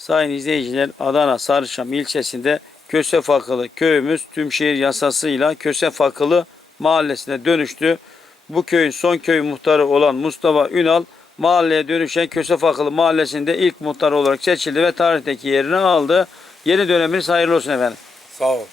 Sayın izleyiciler Adana Sarıçam ilçesinde Kösefakılı köyümüz tüm şehir yasasıyla Kösefakılı mahallesine dönüştü. Bu köyün son köy muhtarı olan Mustafa Ünal mahalleye dönüşen Kösefakılı mahallesinde ilk muhtar olarak seçildi ve tarihteki yerini aldı. Yeni döneminiz hayırlı olsun efendim. Sağ ol.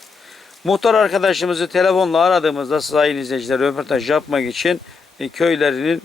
Muhtar arkadaşımızı telefonla aradığımızda sayın izleyiciler röportaj yapmak için e, köylerinin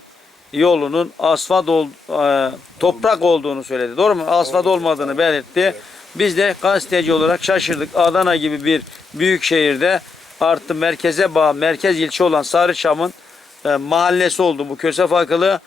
yolunun asfalt ol, e, toprak olduğunu söyledi. Doğru mu? Asfalt olmadığını belirtti. Biz de gazeteci olarak şaşırdık. Adana gibi bir büyük şehirde artı merkeze bağlı, merkez ilçe olan Sarıçam'ın e, mahallesi oldu bu Kösefakılı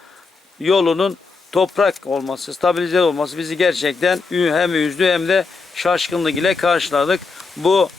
yolunun toprak olması, stabilize olması bizi gerçekten hem üzdü hem de şaşkınlık ile karşıladık. Bu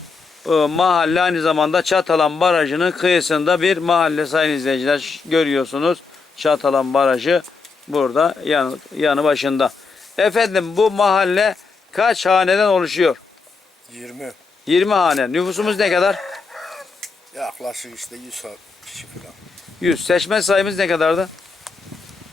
e, mahalle aynı zamanda Çatalan Barajı'nın kıyısında bir mahalle sayın izleyiciler görüyorsunuz. Çatalan Barajı burada yanı, yanı başında. Efendim bu mahalle kaç haneden oluşuyor? 20. 20 hane. Nüfusumuz ne kadar? Yaklaşık işte 100 kişi falan. 100. Seçmen sayımız ne kadardı?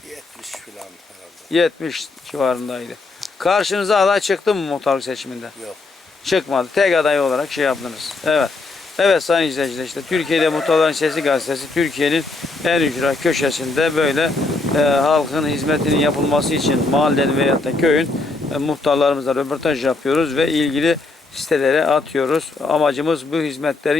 70 falan herhalde. 70 civarındaydı. Karşınıza aday çıktı mı muhtarlık seçiminde? Yok. Çıkmadı. Tek aday olarak şey yaptınız. Evet. Evet sayın izleyiciler işte Türkiye'de Muhtarların Sesi gazetesi Türkiye'nin en ücra köşesinde böyle e, halkın hizmetinin yapılması için mahallenin veyahut da köyün e, muhtarlarımızla röportaj yapıyoruz ve ilgili sitelere atıyoruz. Amacımız bu hizmetlerin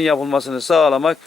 yapılmasını sağlamak.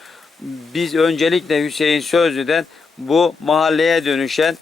Biz öncelikle Hüseyin Sözlü'den bu mahalleye dönüşen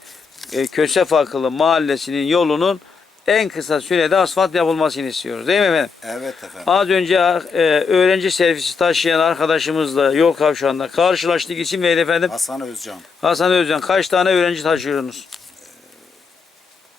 e, Kösefakılı mahallesinin yolunun en kısa sürede asfalt yapılmasını istiyoruz. Değil mi efendim? Evet efendim. Az önce e, öğrenci servisi taşıyan arkadaşımızla yol kavşağında karşılaştık. İsim neydi efendim? Hasan Özcan. Hasan Özcan. Kaç tane öğrenci taşıyorsunuz?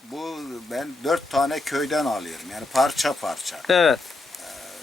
Bu ben 4 tane köyden alıyorum. Yani parça parça. Evet.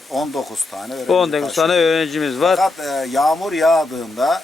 19 tane öğrenci 19 tane öğrencimiz var. Fakat e, yağmur yağdığında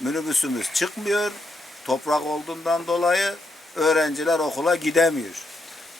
minibüsümüz çıkmıyor. Toprak olduğundan dolayı öğrenciler okula gidemiyor.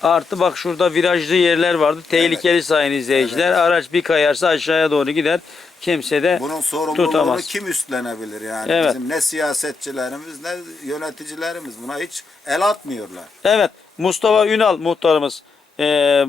Artı bak şurada virajlı yerler vardı. Tehlikeli sayın izleyiciler. Araç bir kayarsa aşağıya doğru gider. Kimse de Bunun sorumluluğunu Tutamaz. kim üstlenebilir yani? Evet. Bizim ne siyasetçilerimiz ne yöneticilerimiz buna hiç el atmıyorlar. Evet. Mustafa Ünal muhtarımız. Ee,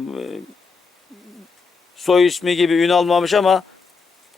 soy ismi gibi ün almamış ama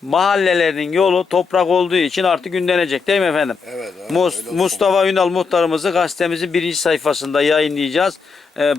mahallelerinin yolu toprak olduğu için artık ünlenecek değil mi efendim? Evet. Mus- Mustafa Ünal muhtarımızı gazetemizin birinci sayfasında yayınlayacağız. Ee,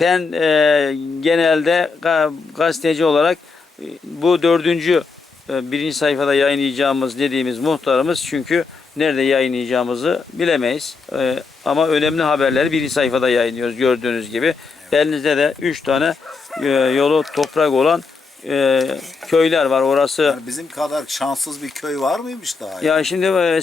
ben e, genelde ga- gazeteci olarak e, bu dördüncü e, birinci sayfada yayınlayacağımız dediğimiz muhtarımız çünkü nerede yayınlayacağımızı bilemeyiz. E, ama önemli haberleri birinci sayfada yayınlıyoruz gördüğünüz gibi. Elinizde de üç tane e, yolu toprak olan e, köyler var. Orası Yani bizim kadar şanssız bir köy var mıymış daha? ya şimdi e,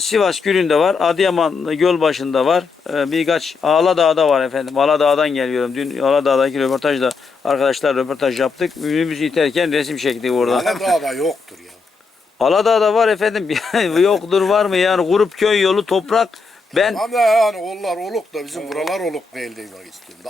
Sivas Gülü'nde var, Adıyaman Gölbaşı'nda var, e, birkaç Ağladağ'da var efendim. Ağladağ'dan geliyorum. Dün Ağladağ'daki röportajda arkadaşlar röportaj yaptık. Minibüs iterken resim çektik orada. Hala dağda yoktur ya. Aladağ'da var efendim. Yoktur var mı yani grup köy yolu toprak. Ben Ama yani onlar oluk da bizim buralar oluk değil demek istiyorum.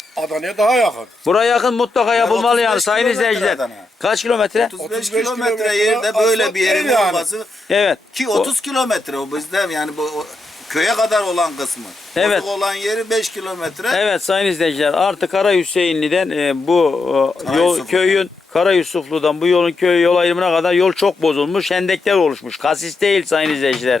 Da- Adana'ya daha yakın. buraya yakın mutlaka yapılmalı yani 35 sayın kilometre izleyiciler. Kaç kilometre? 35, 35 kilometre kilometre yerde böyle asfalt bir yerin değil yani. olması Evet. ki O- 30 kilometre o bizde yani bu o köye kadar olan kısmı. Evet. Bozuk olan yeri 5 kilometre. Evet sayın izleyiciler artık Kara Hüseyinli'den e, bu e, Kara yol köyün Kara Yusuflu'dan bu yolun köy yol ayrımına kadar yol çok bozulmuş. Hendekler oluşmuş. Kasis değil sayın izleyiciler.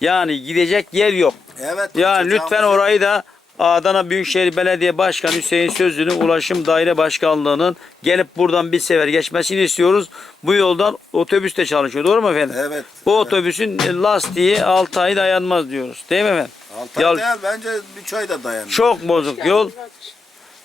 Yani gidecek yer yok. Evet. Yani hocam. lütfen orayı da Adana Büyükşehir Belediye Başkanı Hüseyin Sözlü'nün Ulaşım Daire Başkanlığı'nın gelip buradan bir sefer geçmesini istiyoruz. Bu yoldan otobüs de çalışıyor. Doğru mu efendim? Evet. Bu otobüsün lastiği 6 ay dayanmaz diyoruz. Değil mi efendim? Altı Ya- ay değil, bence 3 ay da dayanır. Çok bozuk yol.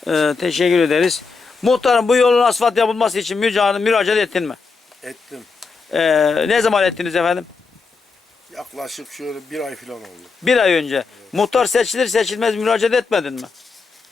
Ee, teşekkür ederiz. Muhtarım bu yolun asfalt yapılması için müracaat ettin mi? Ettim. Ee, ne zaman ettiniz efendim? Yaklaşık şöyle bir ay falan oldu. Bir ay önce. Muhtar seçilir seçilmez müracaat etmedin mi?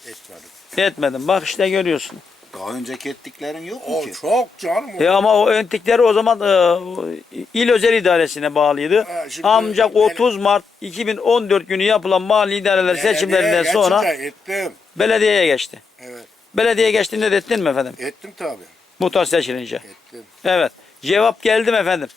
Etmedim. Etmedim. Bak işte görüyorsun. Daha önceki ettiklerin yok mu O ki? çok canım. o. E ama o öntikleri o zaman e, il özel idaresine bağlıydı. Şimdi Ancak benim- 30 Mart 2014 günü yapılan mali idareler seçimlerinden sonra Ettim. belediyeye geçti. Evet. Belediyeye geçtiğinde de ettin mi efendim? Ettim tabii. Muhtar seçilince. Ettim. Evet. Cevap geldi mi efendim?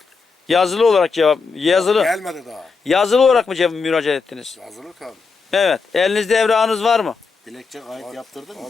Yazılı olarak cevap. Yazılı. Gelmedi daha. Yazılı olarak mı cevap müracaat ettiniz? Yazılı tabii. Evet. Elinizde evranınız var mı? Dilekçe kayıt yaptırdın mı?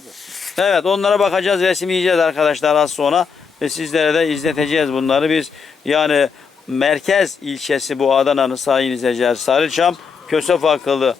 Evet onlara bakacağız resim yiyeceğiz arkadaşlar az sonra. Ve sizlere de izleteceğiz bunları. Biz yani merkez ilçesi bu Adana'nın sayın izleyiciler. Sarıçam Kösef Akıllı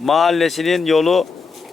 mahallesinin yolu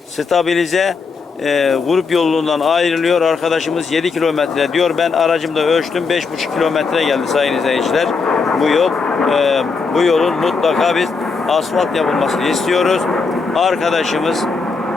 stabilize e, grup yolundan ayrılıyor. Arkadaşımız 7 kilometre diyor. Ben aracımda ölçtüm 5,5 kilometre geldi sayın izleyiciler. Bu yol e, bu yolun mutlaka biz asfalt yapılmasını istiyoruz. Arkadaşımız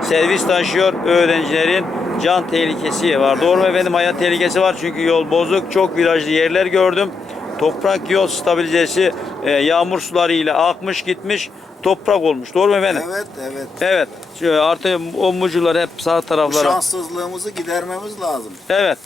servis taşıyor. Öğrencilerin can tehlikesi var. Doğru mu efendim? Hayat tehlikesi var çünkü yol bozuk. Çok virajlı yerler gördüm. Toprak yol stabilizesi e, yağmur sularıyla akmış gitmiş. Toprak olmuş. Doğru mu efendim? Evet evet. Evet. Şu Artık o mucular hep sağ Bu taraflara. şanssızlığımızı gidermemiz lazım. Evet.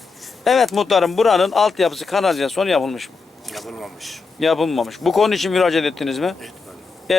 Evet muhtarım buranın altyapısı kanalizasyon yapılmış mı? Yapılmamış. Yapılmamış. Bu konu için müracaat ettiniz mi? Etmedi.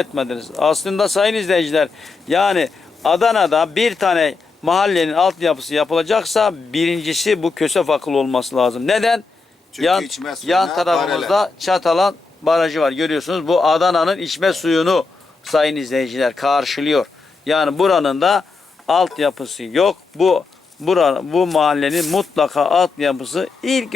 etmediniz. Aslında sayın izleyiciler yani Adana'da bir tane mahallenin altyapısı yapılacaksa birincisi bu Kösef akıl olması lazım. Neden? Çünkü yan, içme suyuna yan tarafımızda paralel. Çatalan barajı var. Görüyorsunuz bu Adana'nın içme suyunu sayın izleyiciler karşılıyor. Yani buranın da altyapısı yok. Bu bura, bu mahallenin mutlaka altyapısı ilk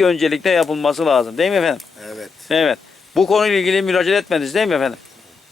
öncelikle yapılması lazım. Değil mi efendim? Evet. Evet. Bu konuyla ilgili müracaat etmediniz değil mi efendim?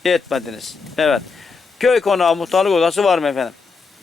Etmediniz. Evet. Köy konağı muhtarlık odası var mı efendim?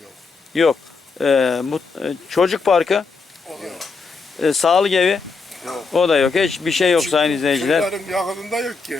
Yok. Yok. Ee, mut- çocuk parkı, yok. e, sağlık evi Yok. o da yok. Hiçbir şey yok sayın izleyiciler. Köylerin yakınında yok ki.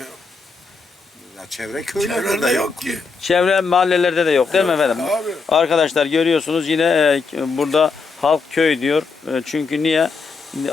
Ya çevre köylerde de yok. yok ki. Çevre mahallelerde de yok değil mi efendim? Abi. Arkadaşlar görüyorsunuz yine e, burada halk köy diyor. E, çünkü niye?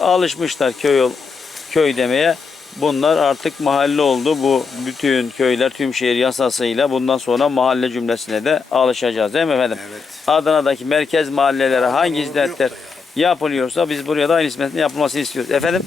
Alışmışlar köy ol- köy demeye. Bunlar artık mahalle oldu. Bu bütün köyler tüm şehir yasasıyla bundan sonra mahalle cümlesine de alışacağız değil mi efendim? Evet. Adana'daki merkez mahallelere hangi hizmetler yapılıyorsa biz buraya da aynı hizmetin yapılmasını istiyoruz. Efendim?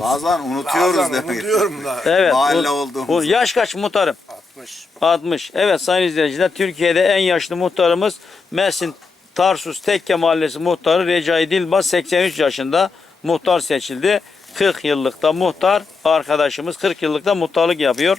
Bazen unutuyoruz Bazen demek. unutuyorum da. Evet. Mahalle bu yaş kaç muhtarım? 60. 60. Evet sayın izleyiciler Türkiye'de en yaşlı muhtarımız Mersin Tarsus Tekke Mahallesi muhtarı Recai Dilbaz 83 yaşında muhtar seçildi. 40 yıllıkta muhtar arkadaşımız 40 yıllıkta muhtarlık yapıyor.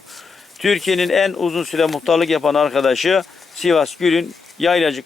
Türkiye'nin en uzun süre muhtarlık yapan arkadaşı Sivas Gül'ün Yaylacık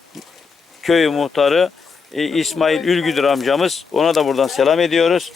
köyü muhtarı İsmail Ülgüdür amcamız. Ona da buradan selam ediyoruz.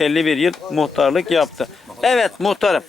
51 yıl muhtarlık yaptı. Evet muhtarım.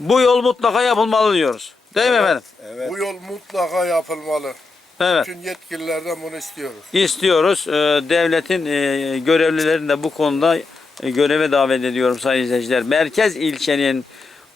Bu yol mutlaka yapılmalı diyoruz. Değil mi efendim? Evet. Bu yol mutlaka yapılmalı. Evet. Bütün yetkililerden bunu istiyoruz. İstiyoruz. Ee, Devletin e, görevlilerini de bu konuda e, göreve davet ediyorum sayın izleyiciler. Merkez ilçenin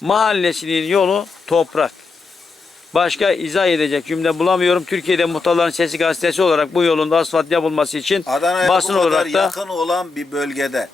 mahallesinin yolu toprak. Başka izah edecek cümle bulamıyorum. Türkiye'de Muhtarların Sesi Gazetesi olarak bu yolun asfalt yapılması için Adana'ya basın bu kadar olarak da yakın olan bir bölgede,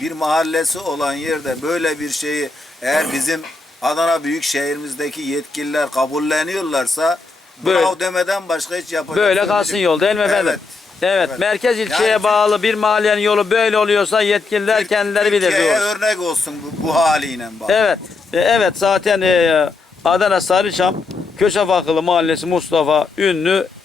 bir mahallesi olan yerde böyle bir şeyi eğer bizim Adana Büyükşehir'imizdeki yetkililer kabulleniyorlarsa Böyle- bravo demeden başka hiç yapacak böyle kalsın yol değil mi efendim? Evet. Evet, Evet. merkez ilçeye Yani- bağlı bir mahallenin yolu böyle oluyorsa yetkililer kendileri bilir diyoruz. örnek olsun bu, bu haliyle bak. Evet. e, Evet zaten e, Adana Sarıçam Köşe Bakılı Mahallesi Mustafa ünlü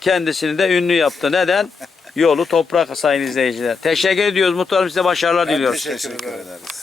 kendisini de ünlü yaptı. Neden? Yolu toprak sayın izleyiciler. Teşekkür ediyoruz. Muhtarım size başarılar diliyoruz. teşekkür ederiz.